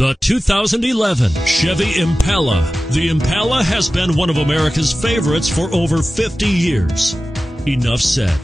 The 2011 Chevy Impala. The Impala has been one of America's favorites for over 50 years. Enough said.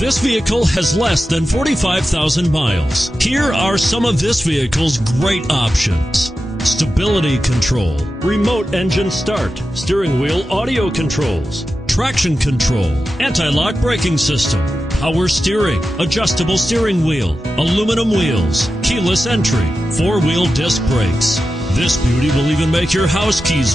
This vehicle has less than 45,000 miles. Here are some of this vehicle's great options. Stability control, remote engine start, steering wheel audio controls, traction control, anti-lock braking system, power steering, adjustable steering wheel, aluminum wheels, keyless entry, four-wheel disc brakes. This beauty will even make your house keys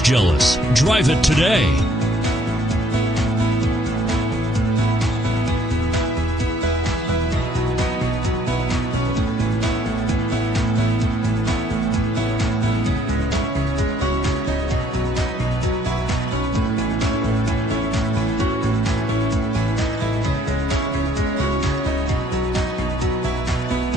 jealous. Drive it today.